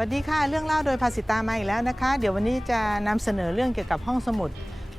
วัสดีค่ะ เรื่องเล่าโดยภาสิตามาอีกแล้วนะคะ เดี๋ยววันนี้จะนำเสนอเรื่องเกี่ยวกับห้องสมุด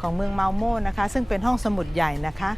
ของเมืองเมาโมนะคะ ซึ่งเป็นห้องสมุดใหญ่นะคะ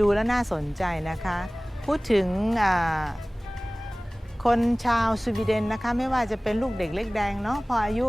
ดูแล้วน่าสนใจนะคะ พูดถึงคนชาวสวีเดนนะคะ ไม่ว่าจะเป็นลูกเด็กเล็กแดงเนาะพออายุ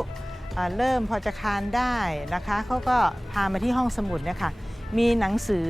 เริ่มพอจะคานได้นะคะเขาก็พามาที่ห้องสมุดเนี่ยค่ะมีหนังสือ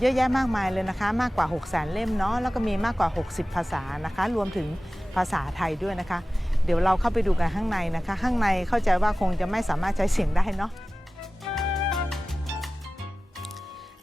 เยอะแยะมากมายเลยนะคะ มากกว่า 6 0 0 0 0 0เล่มเนาะแล้วก็มีมากกว่า 60 ภาษานะคะ รวมถึงภาษาไทยด้วยนะคะ เดี๋ยวเราเข้าไปดูกันข้างในนะคะ ข้างในเข้าใจว่าคงจะไม่สามารถใช้เสียงได้เนาะ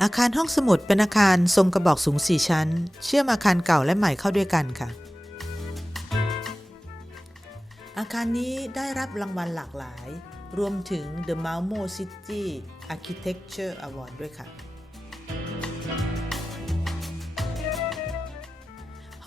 อาคารห้องสมุดเป็นอาคารทรงกระบอกสูง 4 ชั้น เชื่อมอาคารเก่าและใหม่เข้าด้วยกันค่ะ อาคารนี้ได้รับรางวัลหลากหลาย รวมถึง The Malmo City Architecture Award ด้วยค่ะ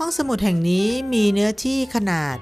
ห้องสมุดแห่งนี้มีเนื้อที่ขนาด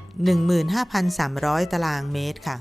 15,300 ตารางเมตรค่ะ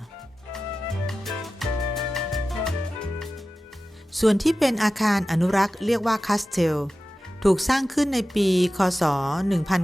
ส่วนที่เป็นอาคารอนุรักษ์เรียกว่าคาสเทล ถูกสร้างขึ้นในปี คศ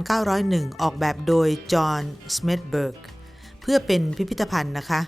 1901 ออกแบบโดยจอห์น สเมธเบิร์ก เพื่อเป็นพิพิธภัณฑ์นะคะ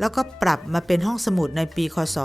แล้วก็ปรับมาเป็นห้องสมุดในปี คศ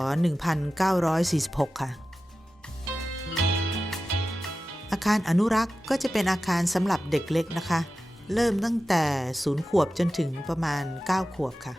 1946 ค่ะ คารอนุรักษ์ก็จะเป็นอาคารสำหรับเด็กเล็กนะคะ เริ่มตั้งแต่0ขวบจนถึงประมาณ 9 ขวบค่ะ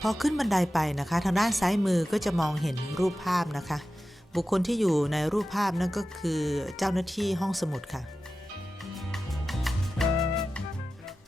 พอขึ้นบันไดไปนะคะ ทางด้านซ้ายมือก็จะมองเห็นรูปภาพนะคะ บุคคลที่อยู่ในรูปภาพนั่นก็คือเจ้าหน้าที่ห้องสมุดค่ะ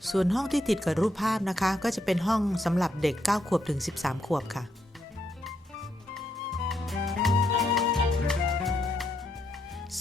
ส่วนห้องที่ติดกับรูปภาพนะคะ ก็จะเป็นห้องสำหรับเด็ก 9 ขวบถึง 13 ขวบค่ะ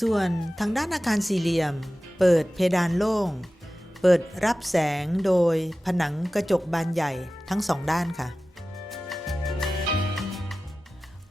ส่วนทางด้านอาคารสี่เหลี่ยม เปิดเพดานโล่ง เปิดรับแสงโดยผนังกระจกบานใหญ่ทั้งสองด้านค่ะ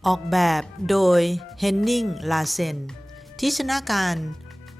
ออกแบบโดยเฮนนิงลาเซนที่ชนะการ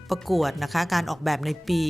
ประกวดนะคะ การออกแบบในปี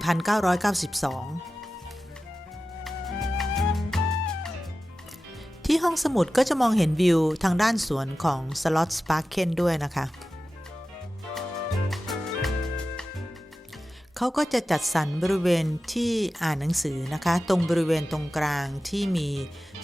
1992 ที่ห้องสมุดก็จะมองเห็นวิวทางด้านสวนของสล็อตสปาร์เคนด้วยนะคะ เขาก็จะจัดสรรบริเวณที่อ่านหนังสือนะคะ ตรงบริเวณตรงกลางที่มี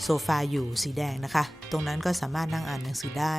โซฟาอยู่สีแดงนะคะ ตรงนั้นก็สามารถนั่งอ่านหนังสือได้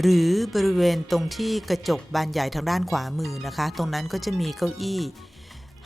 หรือบริเวณตรงที่กระจกบานใหญ่ทางด้านขวามือนะคะ ตรงนั้นก็จะมีเก้าอี้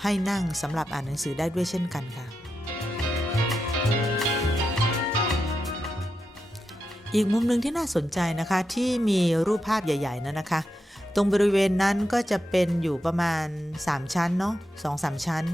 ให้นั่งสำหรับอ่านหนังสือได้ด้วยเช่นกันค่ะ อีกมุมหนึ่งที่น่าสนใจนะคะที่มีรูปภาพใหญ่ ๆนั้นนะคะ ตรงบริเวณนั้นก็จะเป็นอยู่ประมาณ 3 ชั้นเนาะสองสามชั้น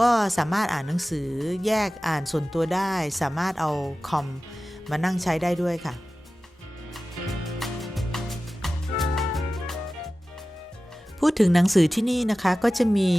ก็สามารถอ่านหนังสือแยกอ่านส่วนตัวได้ สามารถเอาคอมมานั่งใช้ได้ด้วยค่ะ พูดถึงหนังสือที่นี่นะคะก็จะมี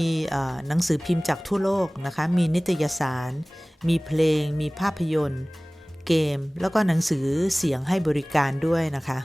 หนังสือพิมพ์จากทั่วโลกนะคะ มีนิตยสาร มีเพลง มีภาพยนตร์ เกม แล้วก็หนังสือเสียงให้บริการด้วยนะคะ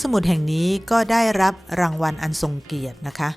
สมุดแห่งนี้ก็ได้รับรางวัลอันทรงเกียรตินะคะ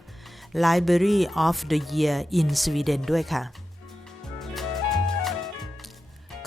Library of the Year in Sweden ด้วยค่ะ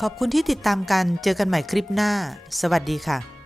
ขอบคุณที่ติดตามกัน เจอกันใหม่คลิปหน้า สวัสดีค่ะ